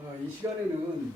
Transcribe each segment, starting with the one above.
어, 이 시간에는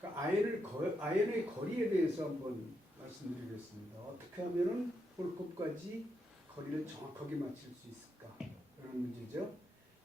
그 아이를 거, 아이의 거리에 대해서 한번 말씀드리겠습니다. 어떻게 하면은 볼컵까지 거리를 정확하게 맞출 수 있을까 이런 문제죠.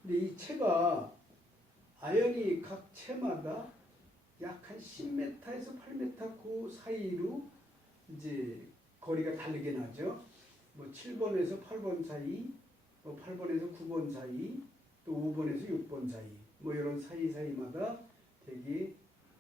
근데 이 채가 아연이 각 채마다 약 한 10m에서 8m 그 사이로 이제 거리가 다르게 나죠. 뭐 7번에서 8번 사이, 뭐 8번에서 9번 사이, 또 5번에서 6번 사이, 뭐 이런 사이 사이마다 되게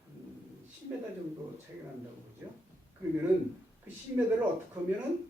음, 10m 정도 차이가 난다고 보죠. 그러면은 그 10m를 어떻게 하면은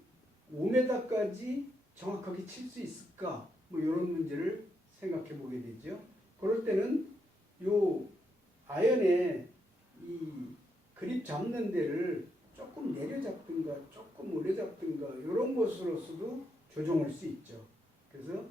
5m까지 정확하게 칠 수 있을까? 뭐 이런 문제를 생각해 보게 되죠. 그럴 때는 요 아연의 이 그립 잡는 데를 조금 내려 잡든가 조금 오래 잡든가 이런 것으로서도 조정할 수 있죠. 그래서 그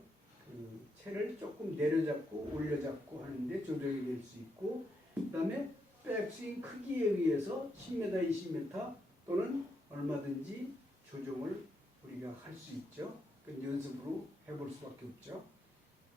채를 조금 내려 잡고 올려 잡고 하는데 조정이 될 수 있고 그다음에 백스윙 크기에 의해서 10m, 20m 또는 얼마든지 조정을 우리가 할 수 있죠. 그 연습으로 해볼 수밖에 없죠.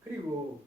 그리고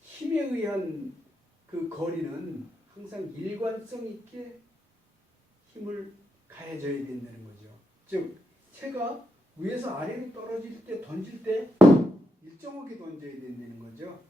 힘에 의한 그 거리는 항상 일관성 있게 힘을 가해져야 된다는 거죠. 즉 채가 위에서 아래로 떨어질 때 던질 때 일정하게 던져야 된다는 거죠.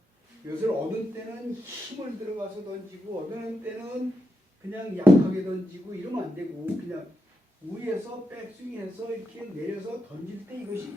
이것을 어느 때는 힘을 들어가서 던지고 어느 때는 그냥 약하게 던지고 이러면 안 되고 그냥 위에서 백스윙해서 이렇게 내려서 던질 때 이것이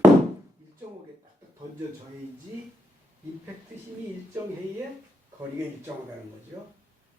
일정하게 딱딱 던져져야지 임팩트 힘이 일정해야 거리가 일정하다는 거죠.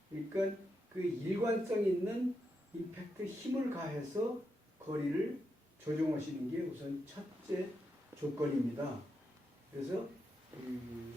그러니까 그 일관성 있는 임팩트 힘을 가해서 거리를 조정하시는 게 우선 첫째 조건입니다. 그래서 음,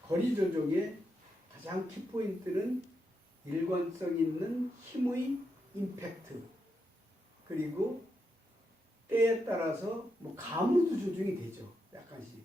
거리 조정의 가장 키포인트는 일관성 있는 힘의 임팩트 그리고 때에 따라서 뭐 감으로도 조정이 되죠. 약간씩.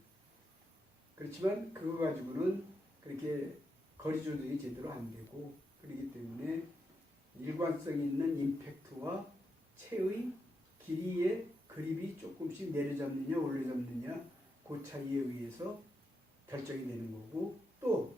그렇지만 그거 가지고는 그렇게 거리 조정이 제대로 안 되고 그렇기 때문에 일관성 있는 임팩트와 체의 길이의 그립이 조금씩 내려잡느냐 올려잡느냐 그 차이에 의해서 결정이 되는 거고 또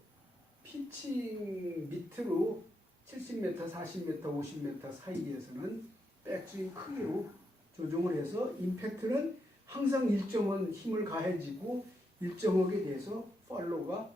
피칭 밑으로 70m, 40m, 50m 사이에서는 백스윙 크기로 조정을 해서 임팩트는 항상 일정한 힘을 가해지고 일정하게 돼서 팔로가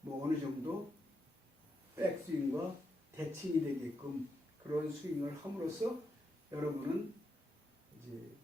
뭐 어느 정도 백스윙과 대칭이 되게끔 그런 스윙을 함으로써 여러분은 이제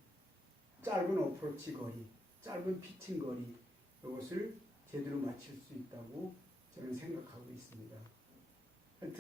짧은 어프로치 거리, 짧은 피칭 거리 이것을 제대로 맞출 수 있다고 저는 생각하고 있습니다.